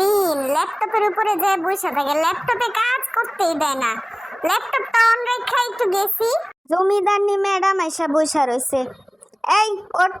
দিন ল্যাপটপের উপরে যে বসে থাকে, ল্যাপটপে কাজ করতেই দেয় না। ল্যাপটপটা অন রেখে একটু গেছি। জমিদারনি ম্যাডাম আইসা বইসা রইছে এই, ওট,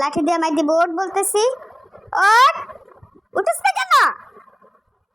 লাঠি দিয়ে মাই দিব, ওট বলতেছি। ওট, উঠিস না কেন?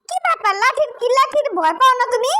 কি ব্যাপার, লাঠির কি লাঠির ভয় পাও না তুমি?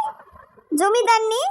জমিদারনি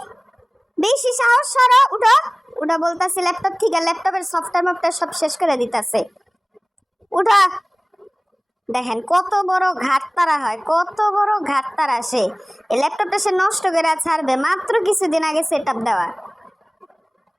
বেশি সাহস সরো, উঠো। উঠা বলতাছি, ল্যাপটপ থেকে ল্যাপটপের সফটওয়্যার মফটওয়্যার সব শেষ করে দিতাছে। উঠা। দেখেন, কত বড় ঘাট তারা হয়, কত বড় ঘাট তারা সে। এই ল্যাপটপটা সে নষ্ট করে ছাড়বে, মাত্র কিছুদিন আগে সেট আপ দেওয়া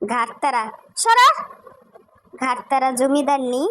ঘাটতারা সরা! ঘাটতারা জমিদার নি।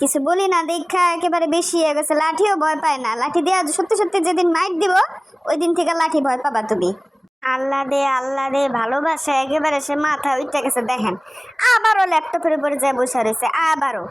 কিছু বলি না, দেখা একেবারে বেশি হয়ে গেছে, লাঠিও ভয় পায় না। লাঠি দিয়ে সত্যি সত্যি যেদিন মাইট দিব ওই দিন থেকে লাঠি ভয় পাবা তুমি। আল্লাহ দে আল্লাহ দে, ভালোবাসা একেবারে সে মাথা উঠে গেছে, দেখেন। আবারও ল্যাপটপের উপরে যায় বসে রয়েছে, আবারও।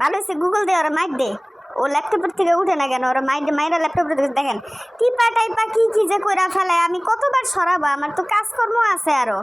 ভালো হয়েছে গুগল দে, ওরা মাইট দে। ও ল্যাপটপের থেকে উঠে না কেন? ওরা মাইট মাইরা ল্যাপটপের থেকে দেখেন। টিপা টাইপা কি কি যে কইরা ফেলায়, আমি কতবার সরাবো? আমার তো কাজকর্ম আছে আরও।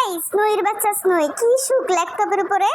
এই স্নুইর বাচ্চা স্নুই, কি সুখ ল্যাপটপের উপরে?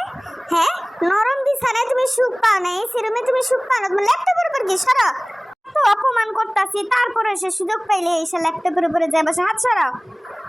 হ্যাঁ? নরম বিছানায় তুমি সুখ পাও না এই সিরুমে তুমি সুখ পাও না তুমি ল্যাপটপের উপর কি? সরো। তো অপমান করতাছি, তারপরে সে সুযোগ পাইলে এসে ল্যাপটপের উপরে যায় বসে হাত সরাও।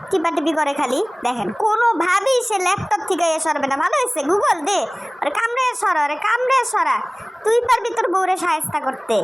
টিপা টিপি করে খালি, দেখেন। কোনোভাবেই সে ল্যাপটপ থেকে সরবে না। ভালো হয়েছে, গুগল দে। আরে কামড়ে সরা, আরে কামড়ে সরা। তুই পারবি তোর বউরে সাহেস্তা করতে।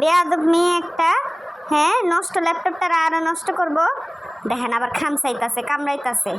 বেয়াদব মেয়ে একটা। হ্যাঁ নষ্ট ল্যাপটপটা আরও নষ্ট করব। দেখেন আবার খামসাইতাছে কামড়াইতাছে।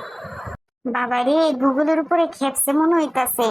বাবা রে গুগলের উপরে খেপছে, মনে হইতাছে।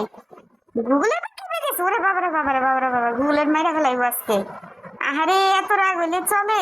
গুগলের কি গেছে? ওরে বাবারে বাবারে বাবারে বাবা গুগলের মাইরা ফেলাইব আজকে। আহারে, এত রাগ হইলে চলে।